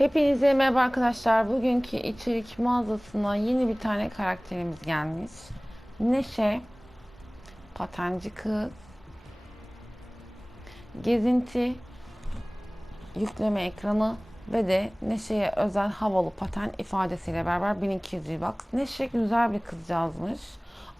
Hepinize merhaba arkadaşlar. Bugünkü içerik mağazasına yeni bir tane karakterimiz gelmiş. Neşe, patenci kız, gezinti, yükleme ekranı ve de Neşe'ye özel havalı paten ifadesiyle beraber 1200 V-Bucks. Neşe güzel bir kızcağızmış.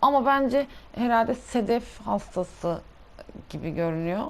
Ama bence herhalde sedef hastası gibi görünüyor.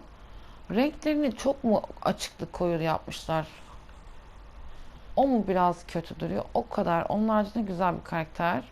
Renklerini çok mu açıklı koyu yapmışlar? O mu biraz kötü duruyor? O kadar. Onun haricinde güzel bir karakter.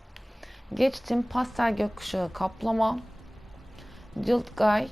Geçtim. Pastel gökkuşağı kaplama. Cilt Guy.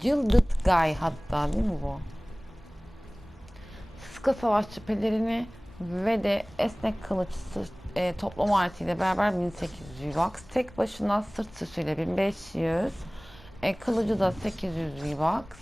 Cıldıt Guy hatta değil mi bu? Sıska savaşçı pelerini ve de esnek kılıç e, toplama aletiyle beraber 1800 V-Bucks. Tek başına sırt süsüyle 1500. E, kılıcı da 800 V-Bucks.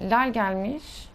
Lal gelmiş.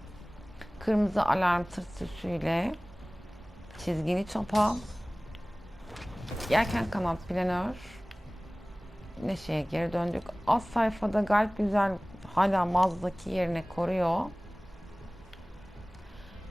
Kırmızı alarm sırt süsüyle. Çizgili çapa. Yelken kanat planör. Neşe'ye geri döndük. Az sayfada galp güzel hala mağazadaki yerini koruyor.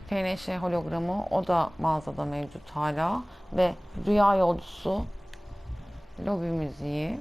PNŞ hologramı o da mağazada mevcut hala ve Rüya Yolcusu lobi müziği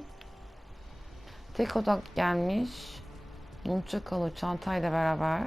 tek odak gelmiş Nunchakalı çantayla beraber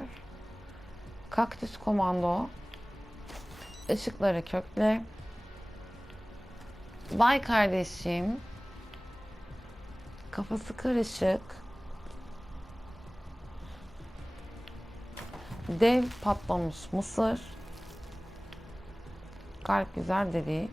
Kaktüs komando ışıkları kökle Vay kardeşim kafası karışık Dev patlamış mısır. Kalp güzel dedik.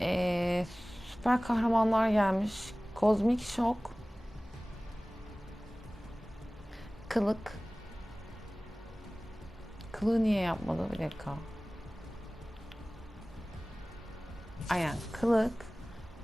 Ee, süper kahramanlar gelmiş. Kozmik şok. Kılık. Kılığı niye yapmadı? Bir dakika. Aynen. Kılık.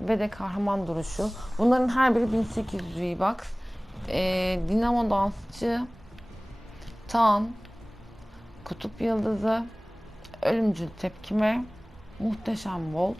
Ve de kahraman duruşu. Bunların her biri 1800 V-Bucks. Ee, Dinamo dansçı. Tan. Kutup Yıldızı, Ölümcül Tepkime, Muhteşem Volt,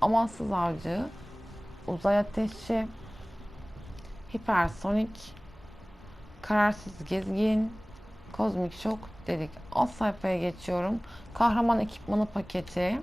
Amansız Avcı, Uzay Ateşi, Hipersonik, Kararsız Gezgin, Kozmik Şok dedik. Alt sayfaya geçiyorum. Kahraman ekipmanı paketi.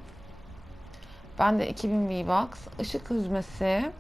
Bende 2000 V-Bucks. Işık hüzmesi.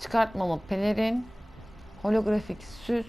Çıkartmalı pelerin. Holografik süs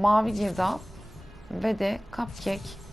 mavi girdap ve de cupcake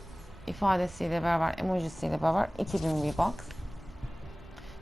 ifadesiyle beraber, emojisiyle beraber 2000 V-Bucks.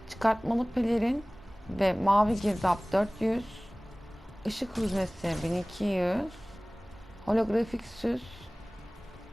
Çıkartmalı pelerin ve mavi girdap 400. ışık hüzmesi 1200. Holografik süs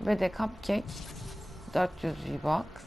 ve de cupcake 400 V-Bucks.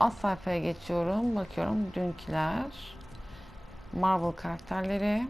Alt sayfaya geçiyorum. Bakıyorum dünküler. Marvel karakterleri.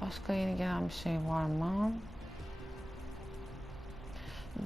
Başka yeni gelen bir şey var mı?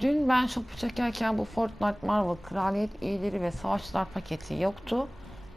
Dün ben shop'u çekerken bu Fortnite Marvel Kraliyet üyeleri ve Savaşçılar paketi yoktu.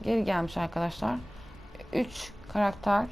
Geri gelmiş arkadaşlar. 3 karakter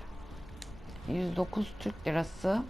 109 Türk Lirası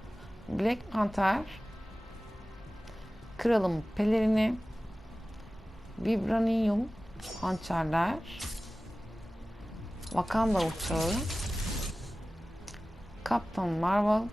Black Panther Kralım pelerini Vibranium hançerler Wakanda uçağı Captain Marvel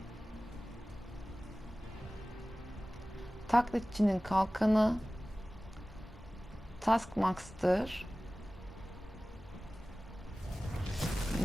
Taklitçinin kalkanı Taskmaster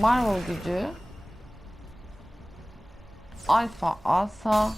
Marvel gücü Alfa Asa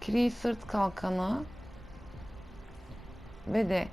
Kree sırt kalkanı ve de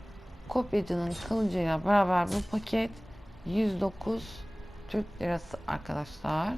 kopyacının kılıcıyla beraber bu paket 109 Türk lirası arkadaşlar.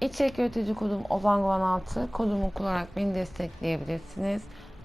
İçerik üretici kodum Ozangulan6 kodumu kullanarak beni destekleyebilirsiniz.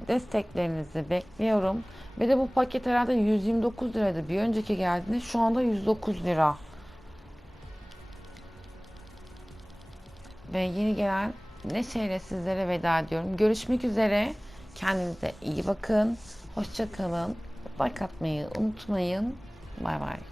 Desteklerinizi bekliyorum. Ve de bu paket herhalde 129 liraydı. Bir önceki geldiğinde şu anda 109 lira. Ve yeni gelen neşeyle sizlere veda ediyorum. Görüşmek üzere. Kendinize iyi bakın. Hoşça kalın. Like atmayı unutmayın. Bay bay.